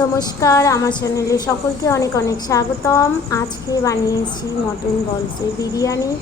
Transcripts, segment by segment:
নমস্কার, আমার চ্যানেলে সকলকে অনেক অনেক স্বাগতম। আজকে বানিয়েছি মটন বলসের বিরিয়ানি।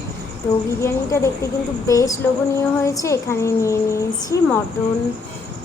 তো বিরিয়ানিটা দেখতে কিন্তু বেশ লোভনীয় হয়েছে। এখানে নিয়ে নিয়েছি মটন,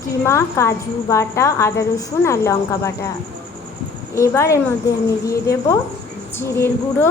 কিমা, কাজু বাটা, আদা রসুন আর লঙ্কা বাটা। এবার এর মধ্যে আমি দিয়ে দেব জিরের গুঁড়ো,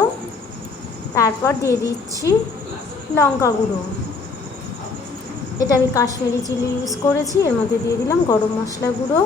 তারপর দিয়ে দিচ্ছি লঙ্কা গুঁড়ো। এটা আমি কাশ্মীরি চিলি ইউজ করেছি, এর মধ্যে দিয়ে দিলাম গরম মশলা গুঁড়ো।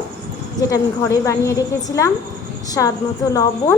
যেটা আমি ঘরে বানিয়ে রেখেছিলাম, স্বাদ মতো লবণ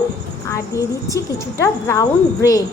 আর দিয়ে দিচ্ছি কিছুটা ব্রাউন ব্রেড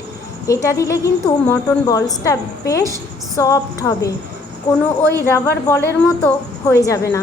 এটা দিলে কিন্তু মটন বলসটা বেশ সফট হবে। কোনো ওই রাবার বলের মতো হয়ে যাবে না।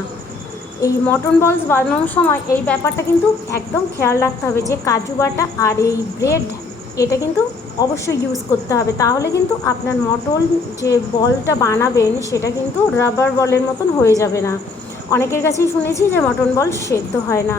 এই মটন বলস বানানোর সময় এই ব্যাপারটা কিন্তু একদম খেয়াল রাখতে হবে যে কাজু বাটা আর এই ব্রেড এটা কিন্তু অবশ্যই ইউজ করতে হবে। তাহলে কিন্তু আপনার মটন যে বলটা বানাবেন, সেটা কিন্তু রাবার বলের মতন হয়ে যাবে না। অনেকের কাছেই শুনেছি যে মটন বল সেদ্ধ হয় না,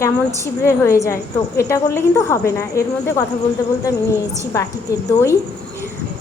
কেমন ছিবড়ে হয়ে যায়। তো এটা করলে কিন্তু হবে না। এর মধ্যে কথা বলতে বলতে আমি নিয়েছি বাটিতে দই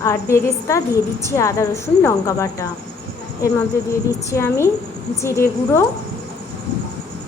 আর বেরেস্তা, দিয়ে দিচ্ছি আদা, রসুন, লঙ্কা বাটা। এর মধ্যে দিয়ে দিচ্ছি আমি জিরে গুঁড়ো,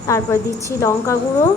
তারপর দিচ্ছি লঙ্কা গুঁড়ো,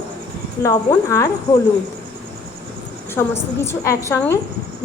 লবণ আর হলুদ। সমস্ত কিছু একসঙ্গে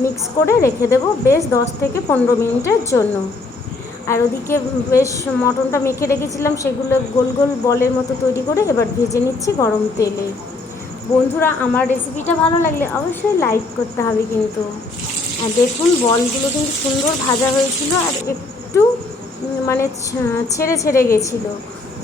মিক্স করে রেখে দেবো বেশ দশ থেকে পনেরো মিনিটের জন্য। আর ওদিকে বেশ মটনটা মেখে রেখেছিলাম, সেগুলো গোল গোল বলের মতো তৈরি করে এবার ভেজে নিচ্ছি গরম তেলে। বন্ধুরা, আমার রেসিপিটা ভালো লাগলে অবশ্যই লাইক করতে হবে কিন্তু। আর দেখুন, বলগুলো কিন্তু সুন্দর ভাজা হয়েছিল আর একটু মানে ছেড়ে ছেড়ে গেছিল।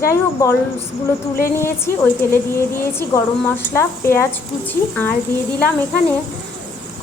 যাই হোক, বলসগুলো তুলে নিয়েছি, ওই তেলে দিয়ে দিয়েছি গরম মশলা, পেঁয়াজ কুচি, আর দিয়ে দিলাম এখানে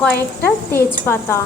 কয়েকটা তেজপাতা।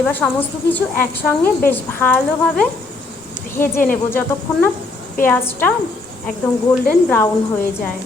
এবার সমস্ত কিছু একসঙ্গে বেশ ভালোভাবে ভেজে নেব যতক্ষণ না পেঁয়াজটা একদম গোল্ডেন ব্রাউন হয়ে যায়।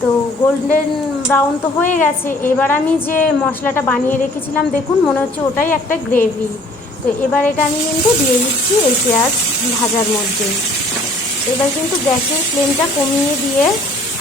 তো গোল্ডেন ব্রাউন তো হয়ে গেছে। এবার আমি যে মশলাটা বানিয়ে রেখেছিলাম, দেখুন, মনে হচ্ছে ওটাই একটা গ্রেভি তো এবার এটা আমি কিন্তু দিয়ে দিচ্ছি এই পেঁয়াজ ভাজার মধ্যে। এবার কিন্তু গ্যাসের ফ্লেমটা কমিয়ে দিয়ে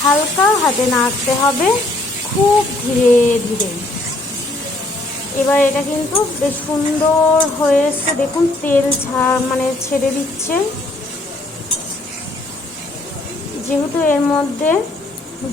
হালকা হাতে নাড়তে হবে খুব ধীরে ধীরে। এবার এটা কিন্তু বেশ সুন্দর হয়ে দেখুন, তেল ছা মানে ছেড়ে দিচ্ছে। যেহেতু এর মধ্যে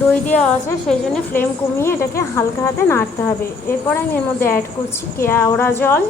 দই দেওয়া আছে, সেই জন্য ফ্লেম কমিয়ে এটাকে হালকা হাতে নাড়তে হবে। এরপরে আমি এর মধ্যে অ্যাড করছি কেওড়া জল,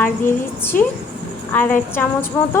আর দিয়ে দিচ্ছি আর এক চামচ মতো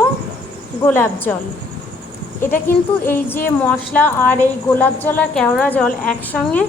গোলাপ জল। এটা কিন্তু এই যে মশলা আর এই গোলাপ জল আর কেওড়া জল একসঙ্গে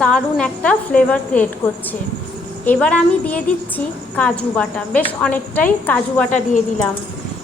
দারুণ একটা ফ্লেভার ক্রিয়েট করছে। এবার আমি দিয়ে দিচ্ছি কাজু বাটা। বেশ অনেকটাই কাজু বাটা দিয়ে দিলাম।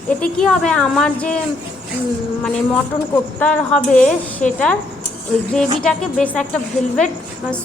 এতে কি হবে? আমার যে মানে মটন কোপ্তার হবে, সেটার ওই গ্রেভিটাকে বেশ একটা ভেলভেট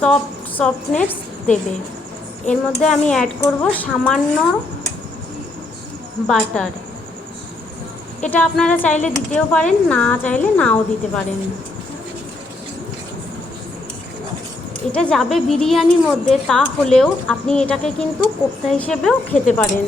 সফট, সফটনেস দেবে। এর মধ্যে আমি অ্যাড করব সামান্য বাটার। এটা আপনারা চাইলে দিতেও পারেন, না চাইলে নাও দিতে পারেন। এটা যাবে বিরিয়ানির মধ্যে, তা হলেও আপনি এটাকে কিন্তু কোপ্তা হিসেবেও খেতে পারেন।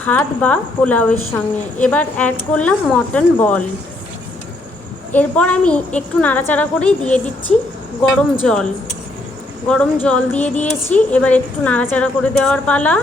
ভাত বা পোলাওয়ের সঙ্গে। এবার অ্যাড করলাম মটন বল এরপর আমি একটু নাড়াচাড়া করেই দিয়ে দিচ্ছি গরম জল। গরম জল দিয়ে দিয়েছি, এবার একটু নাড়াচাড়া করে দেওয়ার পালা।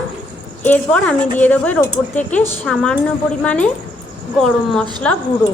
এরপর আমি দিয়ে দেবো এর ওপর থেকে সামান্য পরিমাণে গরম মশলা গুঁড়ো।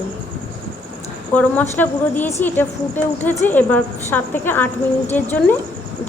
গরম মশলা গুঁড়ো দিয়েছি, এটা ফুটে উঠেছে। এবার সাত থেকে আট মিনিটের জন্য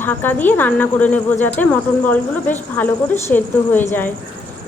ঢাকা দিয়ে রান্না করে নেব যাতে মটন বলগুলো বেশ ভালো করে সেদ্ধ হয়ে যায়।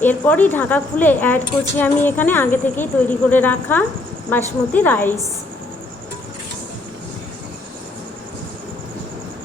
এরপরই ঢাকা খুলে অ্যাড করছি আমি এখানে আগে থেকেই তৈরি করে রাখা বাসমতি রাইস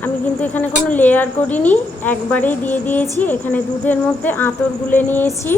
আমি কিন্তু এখানে কোনো লেয়ার করিনি, একবারেই দিয়ে দিয়েছি। এখানে দুধের মধ্যে আতর গুলে নিয়েছি।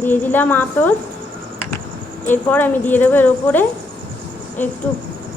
দিয়ে দিলাম আতর। এরপর আমি দিয়ে দেবো এর ওপরে একটু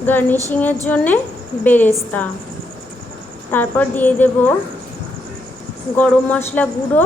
গার্নিশিংয়ের জন্যে বেরেস্তা। তারপর দিয়ে দেব গরম মশলা গুঁড়ো।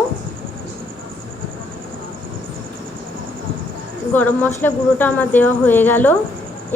গরম মশলা গুঁড়োটা আমার দেওয়া হয়ে গেল।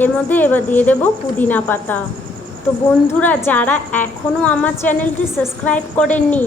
এর মধ্যে এবার দিয়ে দেব পুদিনা পাতা। তো বন্ধুরা, যারা এখনও আমার চ্যানেলটি সাবস্ক্রাইব করেননি,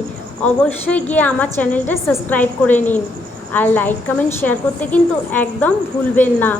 অবশ্যই গিয়ে আমার চ্যানেলটা সাবস্ক্রাইব করে নিন। আর লাইক, কমেন্ট, শেয়ার করতে কিন্তু একদম ভুলবেন না।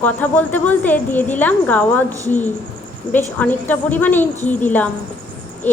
কথা বলতে বলতে দিয়ে দিলাম গাওয়া ঘি। বেশ অনেকটা পরিমাণেই ঘি দিলাম।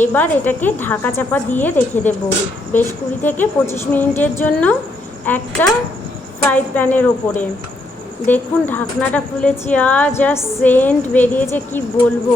এবার এটাকে ঢাকা চাপা দিয়ে রেখে দেব। বেশ কুড়ি থেকে পঁচিশ মিনিটের জন্য একটা ফ্রাই প্যানের ওপরে। দেখুন, ঢাকনাটা খুলেছি আর যা সেন্ট বেরিয়েছে, কি বলব?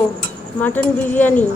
মাটন বিরিয়ানি।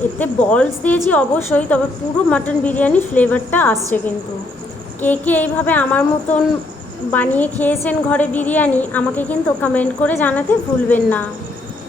এতে বলস দিয়েছি অবশ্যই, তবে পুরো মাটন বিরিয়ানি ফ্লেভারটা আসছে কিন্তু। কে কে এইভাবে আমার মতন বানিয়ে খেয়েছেন ঘরে বিরিয়ানি, আমাকে কিন্তু কমেন্ট করে জানাতে ভুলবেন না।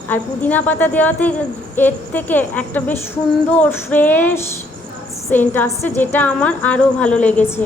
আর পুদিনা পাতা দেওয়াতে এর থেকে একটা বেশ সুন্দর ফ্রেশ সেন্ট আসছে, যেটা আমার আরও ভালো লেগেছে।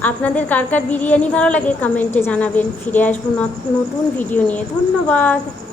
আপনাদের কার কার বিরিয়ানি ভালো লাগে কমেন্টে জানাবেন। ফিরে আসব নত- নতুন ভিডিও নিয়ে। ধন্যবাদ।